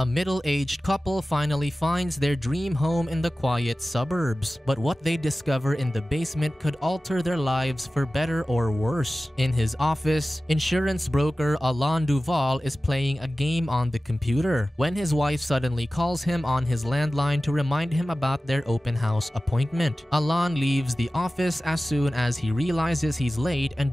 A middle-aged couple finally finds their dream home in the quiet suburbs, but what they discover in the basement could alter their lives for better or worse. In his office, insurance broker Alain Duval is playing a game on the computer when his wife suddenly calls him on his landline to remind him about their open house appointment. Alain leaves the office as soon as he realizes he's late and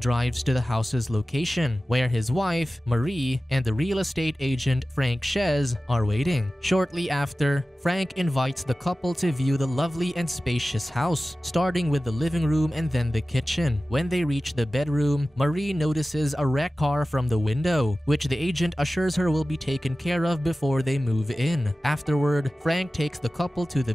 drives to the house's location, where his wife, Marie, and the real estate agent Frank Shez are waiting. Shortly after, Frank invites the couple to view the lovely and spacious house, starting with the living room and then the kitchen. When they reach the bedroom, Marie notices a wrecked car from the window, which the agent assures her will be taken care of before they move in. Afterward, Frank takes the couple to the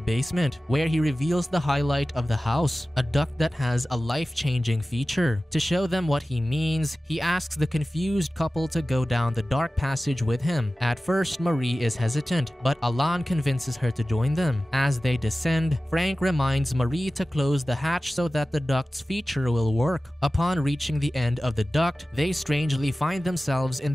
basement, where he reveals the highlight of the house, a duct that has a life-changing feature. To show them what he means, he asks the confused couple to go down the dark passage with him. At first, Marie is hesitant, but Alain convinces her to join them. As they descend, Frank reminds Marie to close the hatch so that the duct's feature will work. Upon reaching the end of the duct, they strangely find themselves in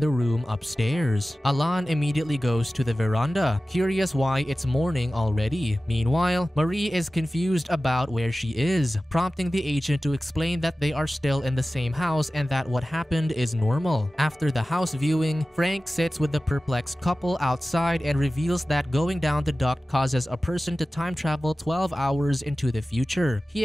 the room upstairs. Alain immediately goes to the veranda, curious why it's morning already. Meanwhile, Marie is confused about where she is, prompting the agent to explain that they are still in the same house and that what happened is normal. After the house viewing, Frank sits with the perplexed couple outside and reveals that going down the duct causes a person to time travel 12 hours into the future. He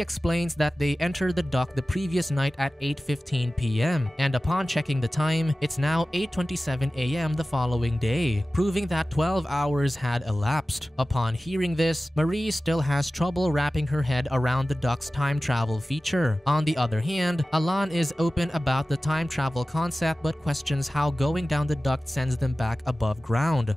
explains that they entered the duct the previous night at 8.15 p.m. and upon checking the time, it's now 8.27 a.m. the following day, proving that 12 hours had elapsed. Upon hearing this, Marie still has trouble wrapping her head around the duct's time travel feature. On the other hand, Alain is open about the time travel concept but questions how going down the duct sends them back above ground.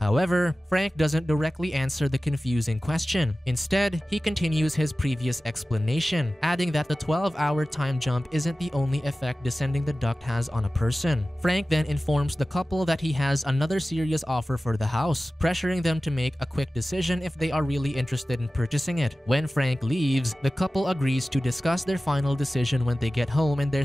However, Frank doesn't directly answer the confusing question. Instead, he continues his previous explanation, adding that the 12-hour time jump isn't the only effect descending the duct has on a person. Frank then informs the couple that he has another serious offer for the house, pressuring them to make a quick decision if they are really interested in purchasing it. When Frank leaves, the couple agrees to discuss their final decision when they get home in their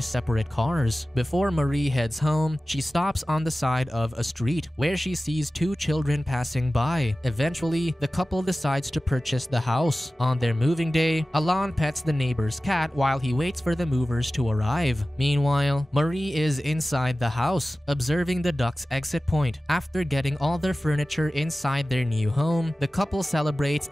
separate cars. Before Marie heads home, she stops on the side of a street where she sees two children passing by. Eventually, the couple decides to purchase the house. On their moving day, Alain pets the neighbor's cat while he waits for the movers to arrive. Meanwhile, Marie is inside the house, observing the duct's exit point. After getting all their furniture inside their new home, the couple celebrates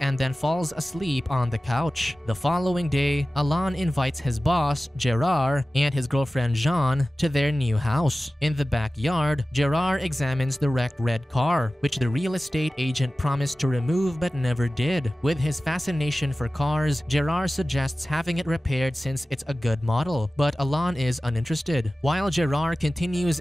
and then falls asleep on the couch. The following day, Alain invites his boss, Gerard, and his girlfriend Jean to their new house. In the backyard, Gerard examines the wrecked red car, which the real estate agent promised to remove but never did. With his fascination for cars, Gerard suggests having it repaired since it's a good model, but Alain is uninterested. While Gerard continues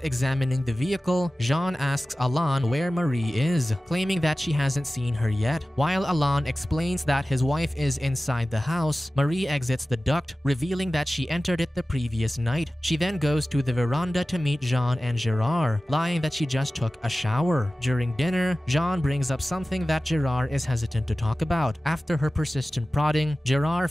examining the vehicle, Jean asks Alain where Marie is, claiming that she hasn't seen her yet. While Alain explains that his wife is inside the house, Marie exits the duct, revealing that she entered it the previous night. She then goes to the veranda to meet Jean and Gerard, lying that she just took a shower. During dinner, Jean brings up something that Gerard is hesitant to talk about. After her persistent prodding, Gerard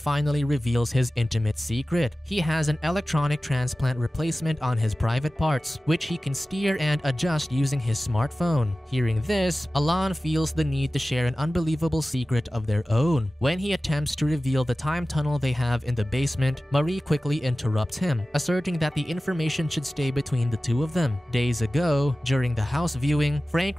finally reveals his intimate secret. He has an electronic transplant replacement on his private parts, which he can steer and adjust using his smartphone. Hearing this, Alain feels the need to share an unbelievable secret of their own. When he attempts to reveal the time tunnel they have in the basement, Marie quickly interrupts him, asserting that the information should stay between the two of them. Days ago, during the house viewing, Frank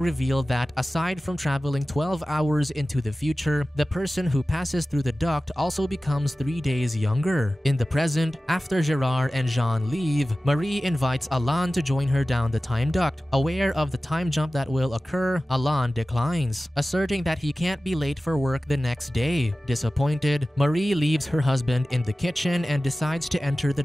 revealed that aside from traveling 12 hours into the future, the person who passes through the duct also becomes 3 days younger. In the present, after Gerard and Jean leave, Marie invites Alain to join her down the time duct. Aware of the time jump that will occur, Alain declines, asserting that he can't be late for work the next day. Disappointed, Marie leaves her husband in the kitchen and decides to enter the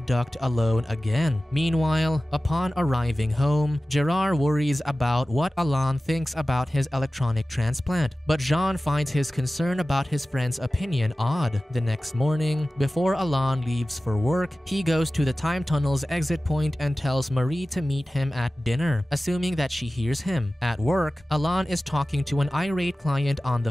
duct alone again. Meanwhile, upon arriving home, Gerard worries about what Alain thinks about his electronic transplant, but Jean finds his concern about his friend's opinion odd. The next morning, before Alain leaves for work, he goes to the time tunnel's exit point and tells Marie to meet him at dinner, assuming that she hears him. At work, Alain is talking to an irate client on the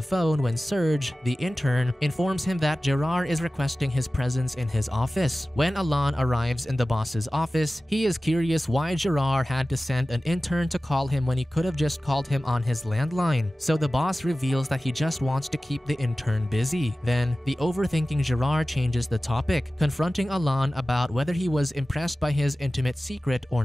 phone when Serge, the intern, informs him that Gerard is requesting his presence in his office. When Alain arrives in the boss's office, he is curious why Gerard had to send an intern to call him when he could have just called him on his landline. So the boss reveals that he just wants to keep the intern busy. Then, the overthinking Gerard changes the topic, confronting Alain about whether he was impressed by his intimate secret or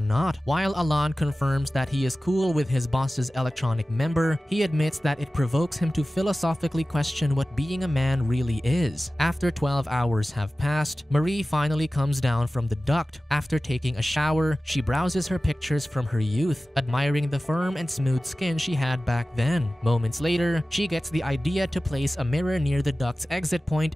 not. While Alain confirms that he is cool with his boss's electronic member, he admits that it provokes him to philosophically question what being a man really is. After 12 hours have passed, Marie finally comes down from the duct. After taking a shower, she browses her pictures from her youth, admiring the firm and smooth skin she had back then. Moments later, she gets the idea to place a mirror near the duct's exit point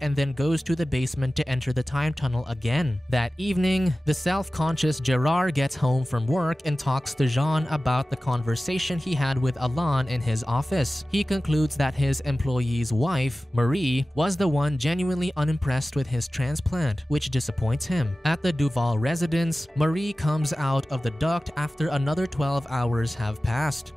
and then goes to the basement to enter the time tunnel again. That evening, the self-conscious Gerard gets home from work and talks to Jean about the conversation he had with Alain in his office. He concludes that his employee's wife, Marie, was the one genuinely unimpressed with his transplant, which disappoints him. At the Duval residence, Marie comes out of the duct after another 12 hours have passed.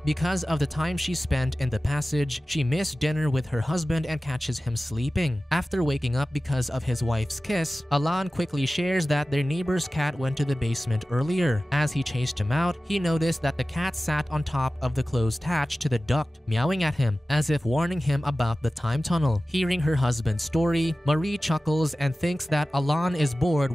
Because of the time she spent in the passage, she missed dinner with her husband and catches him sleeping. After waking up because of his wife's kiss, Alain quickly shares that their neighbor's cat went to the basement earlier. As he chased him out, he noticed that the cat sat on top of the closed hatch to the duct, meowing at him, as if warning him about the time tunnel. Hearing her husband's story, Marie chuckles and thinks that Alain is bored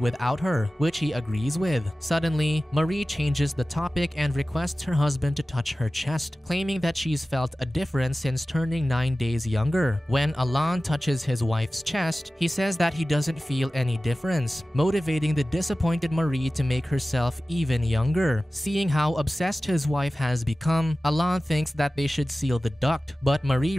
without her, which he agrees with. Suddenly, Marie changes the topic and requests her husband to touch her chest, claiming that she's felt a difference since turning 9 days younger. When Alain touches his wife's chest, he says that he doesn't feel any difference, motivating the disappointed Marie to make herself even younger. Seeing how obsessed his wife has become, Alain thinks that they should seal the duct, but Marie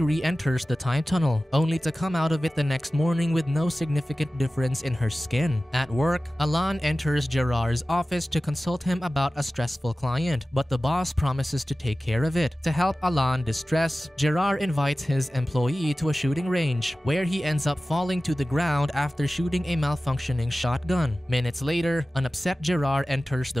re-enters the time tunnel, only to come out of it the next morning with no significant difference in her skin. At work, Alain enters Gerard's office to consult him about a stressful client, but the boss promises to take care of it. To help Alain distress, Gerard invites his employee to a shooting range, where he ends up falling to the ground after shooting a malfunctioning shotgun. Minutes later, an upset Gerard enters the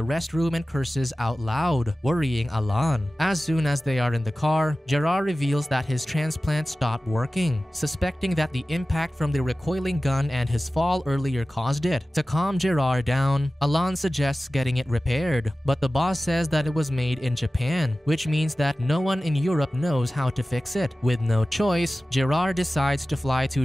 restroom and curses out loud, worrying Alain. As soon as they are in the car, Gerard reveals that his transplant stopped working, suspecting that the impact from the recoiling gun and his fall earlier caused it. To calm Gerard down, Alain suggests getting it repaired, but the boss says that it was made in Japan, which means that no one in Europe knows how to fix it. With no choice, Gerard decides to fly to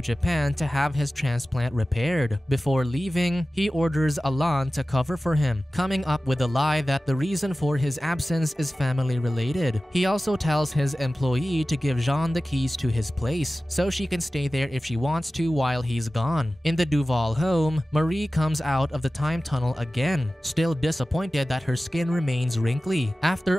Japan to have his transplant repaired. Before leaving, he orders Alain to cover for him, coming up with a lie that the reason for his absence is family related. He also tells his employee to give Jean the keys to his place, so she can stay there if she wants to while he's gone. In the Duval home, Marie comes out of the time tunnel again, still disappointed that her skin remains wrinkly. After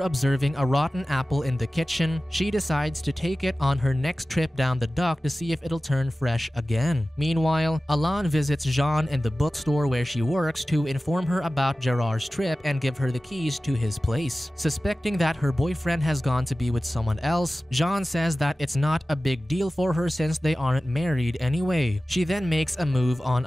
observing a rotten apple in the kitchen, she decides to take it on her next trip down the duct to see if it'll turn fresh again. Meanwhile, Alain visits Jean in the bookstore where she works to inform her about Gerard's trip and give her the keys to his place. Suspecting that her boyfriend has gone to be with someone else, Jean says that it's not a big deal for her since they aren't married anyway. She then makes a move on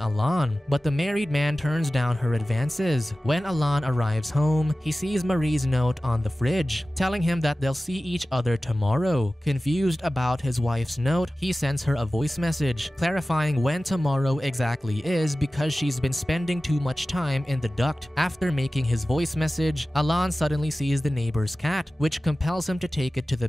Alain, but the married man turns down her advances. When Alain arrives home, he sees Marie's note on the fridge, telling him that they'll see each other tomorrow. Confused about his wife's note, he sends her a voice message, clarifying when tomorrow exactly is because she's been spending too much time in the duct. After making his voice message, Alain suddenly sees the neighbor's cat, which compels him to take it to the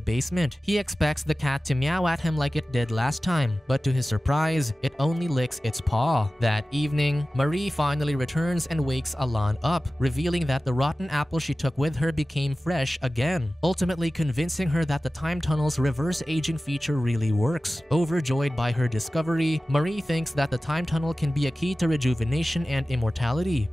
basement. He expects the cat to meow at him like it did last time, but to his surprise, it only licks its paw. That evening, Marie finally returns and wakes Alain up, revealing that the rotten apple she took with her became fresh again, ultimately convincing her that the time tunnel's reverse aging feature really works. Overjoyed by her discovery, Marie thinks that the time tunnel can be a key to rejuvenation and immortality,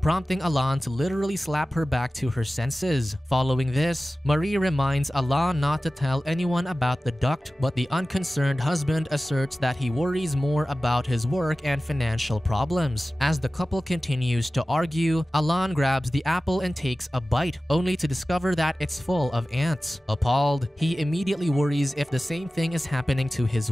prompting Alain to literally slap her back to her senses. Following this, Marie reminds Alain not to tell anyone about the duct, but the unconcerned husband asserts that he worries more about his work and financial problems. As the couple continues to argue, Alain grabs the apple and takes a bite, only to discover that it's full of ants. Appalled, he immediately worries if the same thing is happening to his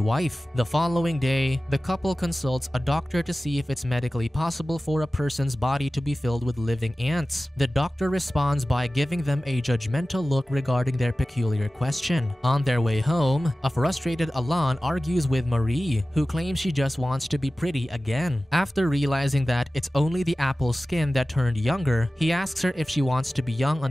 wife. The following day, the couple consults a doctor to see if it's medically possible for a person's body to be filled with living ants. The doctor responds by giving them a judgmental look regarding their peculiar question. On their way home, a frustrated Alain argues with Marie, who claims she just wants to be pretty again. After realizing that it's only the apple skin that turned younger, he asks her if she wants to be young on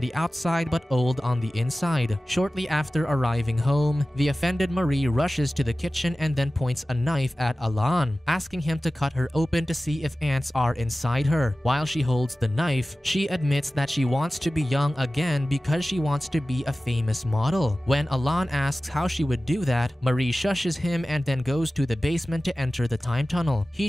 the outside but old on the inside. Shortly after arriving home, the offended Marie rushes to the kitchen and then points a knife at Alain, asking him to cut her open to see if ants are inside her. While she holds the knife, she admits that she wants to be young again because she wants to be a famous model. When Alain asks how she would do that, Marie shushes him and then goes to the basement to enter the time tunnel. He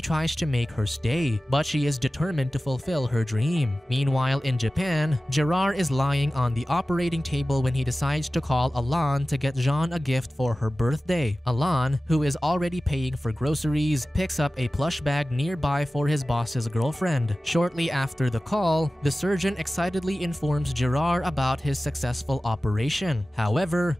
tries to make her stay, but she is determined to fulfill her dream. Meanwhile, in Japan, Gerard is lying on the operating table when he decides to call Alain to get Jean a gift for her birthday. Alain, who is already paying for groceries, picks up a plush bag nearby for his boss's girlfriend. Shortly after the call, the surgeon excitedly informs Gerard about his successful operation. However,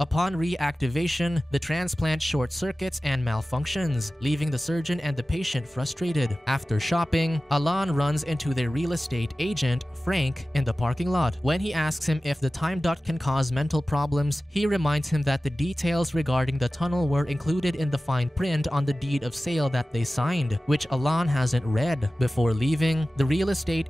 upon reactivation, the transplant short circuits and malfunctions, leaving the surgeon and the patient frustrated. After shopping, Alain runs into their real estate agent, Frank, in the parking lot. When he asks him if the time duct can cause mental problems, he reminds him that the details regarding the tunnel were included in the fine print on the deed of sale that they signed, which Alain hasn't read. Before leaving, the real estate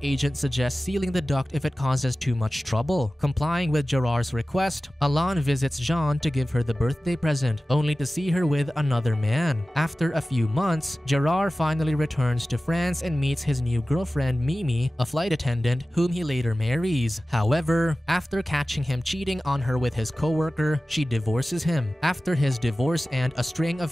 agent suggests sealing the duct if it causes too much trouble. Complying with Gerard's request, Alain visits Jean to give her the birthday present, only to see her with another man. After a few months, Gerard finally returns to France and meets his new girlfriend Mimi, a flight attendant whom he later marries. However, after catching him cheating on her with his coworker, she divorces him. After his divorce and a string of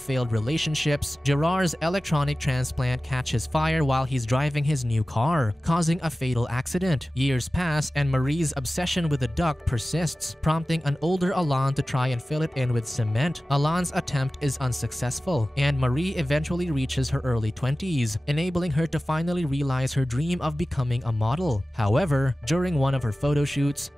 failed relationships, Gerard's electronic transplant catches fire while he's driving his new car, causing a fatal accident. Years pass and Marie's obsession with the duct persists, prompting an older Alain to try and fill it in with cement. Alain's attempt is unsuccessful, and Marie eventually reaches her early 20s, enabling her to finally realize her dream of becoming a model. However, during one of her photo shoots,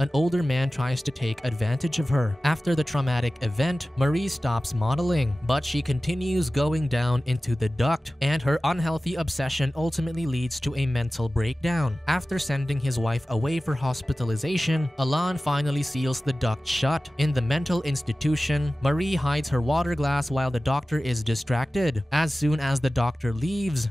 an older man tries to take advantage of her. After the traumatic event, Marie stops modeling, but she continues going down into the duct, and her unhealthy obsession ultimately leads to a mental breakdown. After sending his wife away for hospitalization, Alain finally seals the duct shut. In the mental institution, Marie hides her water glass while the doctor is distracted. As soon as the doctor leaves,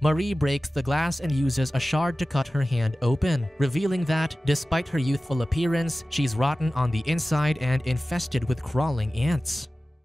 Marie breaks the glass and uses a shard to cut her hand open, revealing that, despite her youthful appearance, she's rotten on the inside and infested with crawling ants.